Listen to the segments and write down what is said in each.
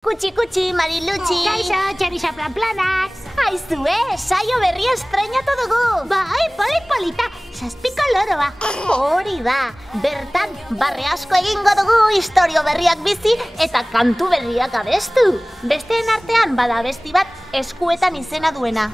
Kutsi kutsi, Marilutsi. Kaixo, txerisa plan planak. Aizue, saio berri estrenatu dugu. Bai, poli polita, zazpiko loroa. Hori da, bertan barre asko egingo dugu historio berriak bizi eta kantu berriak abestu. Besteen artean bada besti bat eskuetan izena duena.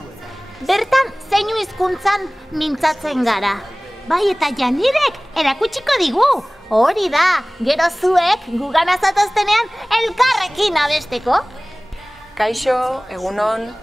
Bertan zeinu hizkuntzan mintzatzen gara. Bai, eta janirek erakutsiko digu. Hori da, gero zuek gugan azatoztenean elkarrekin abesteko. Kaixo, egunon,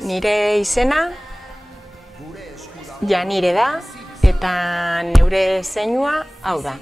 nire izena, ja nire da, eta neure zeinua hau da.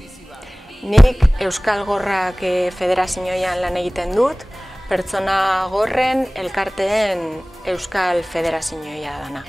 Nik Euskal Gorrak eh, Federazioan lan egiten dut, pertsona gorren elkarteen Euskal Federazioa dana.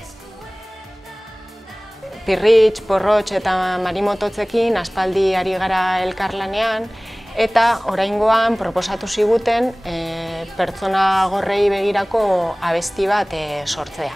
Pirritx, porrotx eta marimototzekin aspaldi ari gara elkarlanean eta oraingoan proposatu ziguten e, pertsona gorrei begirako abesti bat e, sortzea.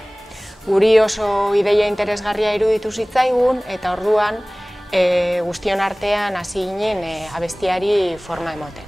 Guri oso ideia interesgarria iruditu zitzaigun eta orduan e, guztion artean hasi ginen e, abestiari forma emoten.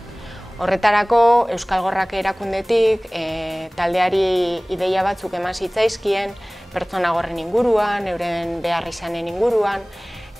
Horretarako Euskal Gorrak erakundetik e, taldeari ideia batzuk eman zitzaizkien pertsona gorren inguruan, euren behar izanen inguruan,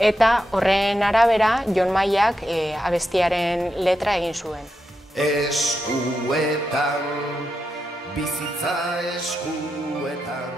eta horren arabera Jon Maiak e, abestiaren letra egin zuen. Eskuetan, bizitza eskuetan.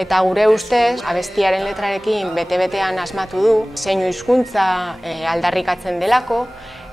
Eta gure ustez, abestiaren letrarekin bete-betean asmatu du, zeinu hizkuntza e, aldarrikatzen delako,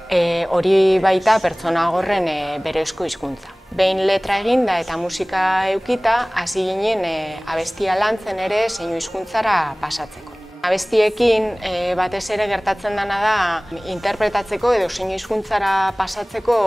e, hori baita pertsona gorren e, bere esku hizkuntza. Behin letra eginda eta musika eukita, hasi ginen e, abestia lantzen ere zeinu hizkuntzara pasatzeko. Abestiekin e, batez ere gertatzen dena da interpretatzeko edo zeinu hizkuntzara pasatzeko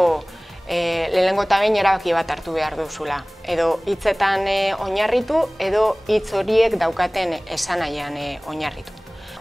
e, lehenengo eta behin erabaki bat hartu behar duzula. Edo hitzetan e, oinarritu edo hitz horiek daukaten esanaian e, oinarritu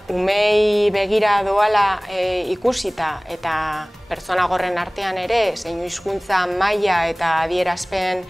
umei begira doala e, ikusita eta pertsona gorren artean ere, zein hizkuntza maila eta adierazpen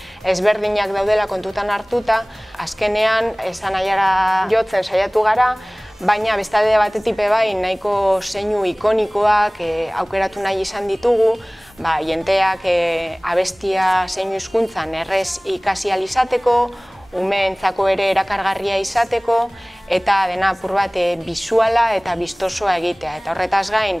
ezberdinak daudela kontutan hartuta, azkenean esan aiara jotzen saiatu gara, baina bestalde batetik bai nahiko zeinu ikonikoak e, aukeratu nahi izan ditugu, ba, jenteak e, abestia zeinu hizkuntzan errez ikasi izateko, umeentzako ere erakargarria izateko, eta dena apur bat e, bisuala eta bistosoa egitea. Eta horretaz gain,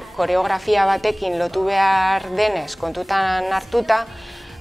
koreografia batekin lotu behar denez kontutan hartuta,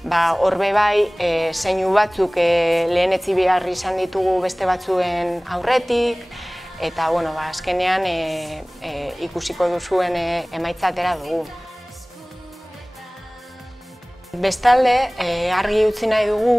ba, horbe bai e, zeinu batzuk e, lehen etzi behar izan ditugu beste batzuen aurretik, eta bueno, ba, azkenean e, e, ikusiko duzuen e, emaitzatera dugu. Bestalde, e, argi utzi nahi dugu,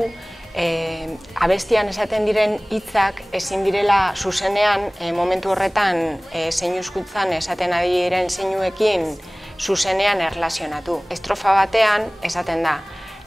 e, abestian esaten diren hitzak ezin direla zuzenean e, momentu horretan e, zeinu esaten ari diren zeinuekin zuzenean erlazionatu. Estrofa batean esaten da,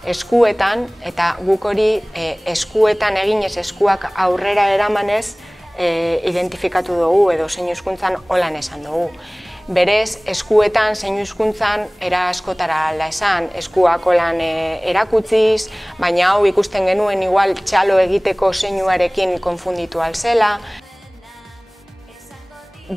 eskuetan eta guk hori e, eskuetan eginez eskuak aurrera eramanez e, identifikatu dugu edo zeinu hizkuntzan holan esan dugu berez eskuetan zeinu hizkuntzan era askotara alda esan, eskuak lan e, erakutziz, baina hau ikusten genuen igual txalo egiteko zeinuarekin konfunditu alzela.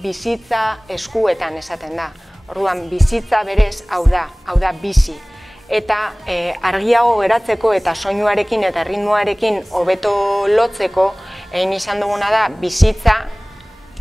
Bizitza eskuetan esaten da. Orduan bizitza berez hau da, hau da bizi. Eta e, argiago geratzeko eta soinuarekin eta ritmoarekin hobeto lotzeko egin izan duguna da bizitza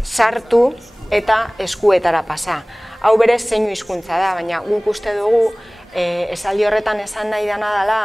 sartu eta eskuetara pasa. Hau berez zeinu hizkuntza da, baina guk uste dugu e, esaldi horretan esan nahi dana dela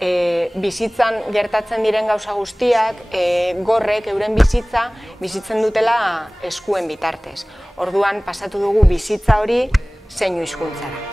e, bizitzan gertatzen diren gauza guztiak, e, gorrek euren bizitza bizitzen dutela eskuen bitartez. Orduan pasatu dugu bizitza hori zeinu hizkuntzara.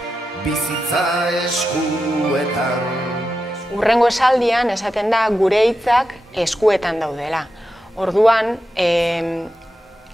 Bizitza eskuetan. Urrengo esaldian esaten da gure hitzak eskuetan daudela. Orduan, e,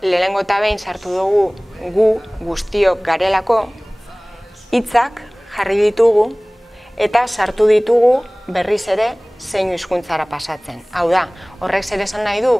lehenengo eta behin sartu dugu gu guztiok garelako hitzak jarri ditugu eta sartu ditugu berriz ere zein hizkuntzara pasatzen. Hau da, horrek zer esan nahi du,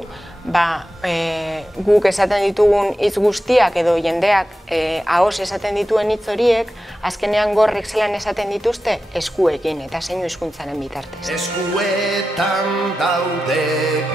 ba, e, guk esaten ditugun hitz guztiak edo jendeak e, ahos esaten dituen hitz horiek, azkenean gorrek zelan esaten dituzte eskuekin eta zein hizkuntzaren bitartez. Eskuetan daude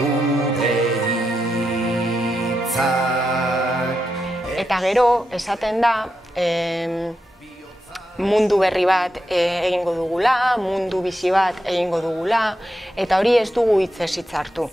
gure Eta gero, esaten da, em, mundu berri bat e, egingo dugula, mundu bizi bat egingo dugula, eta hori ez dugu hitzez hitz hartu.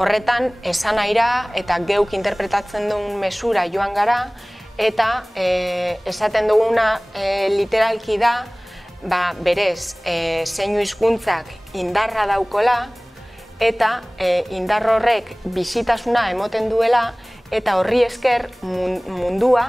Horretan, esan aira eta geuk interpretatzen dugun mesura joan gara, eta e, esaten duguna e, literalki da, ba, berez, e, zeinu hizkuntzak indarra daukola, eta e, indar horrek bizitasuna emoten duela, eta horri esker mundua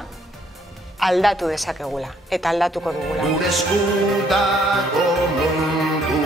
aldatu dezakegula, eta aldatuko dugula. Gure esku dago mundu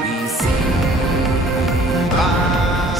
bizi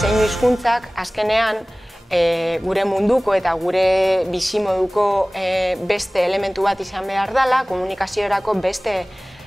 Zein hizkuntzak azkenean e, gure munduko eta gure bizimoduko e, beste elementu bat izan behar dela, komunikaziorako beste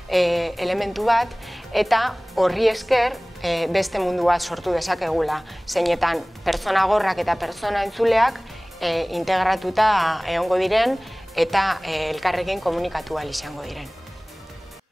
e, elementu bat, eta horri esker e, beste mundu bat sortu dezakegula. Zeinetan pertsona gorrak eta pertsona entzuleak e, integratuta egongo diren eta e, elkarrekin komunikatu ahal izango diren.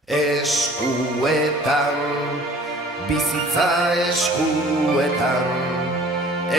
Eskuetan, bizitza eskuetan,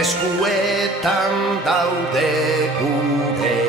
eskuetan daude gure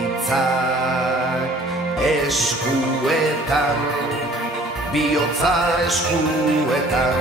hitzak. Eskuetan, bihotza eskuetan,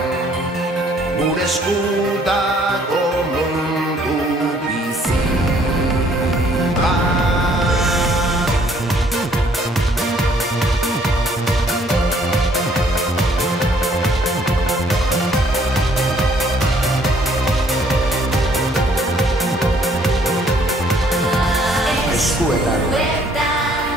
gure esku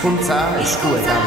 hizkuntza eskuetan,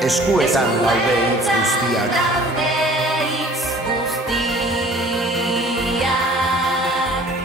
eskuetan. Daude hitz guztiak.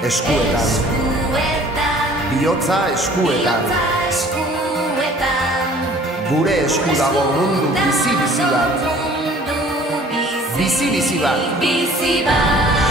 Eskuetan, bihotza eskuetan, gure esku dago mundu bizi-bizi bat. Bizi-bizi bat. Bizi bat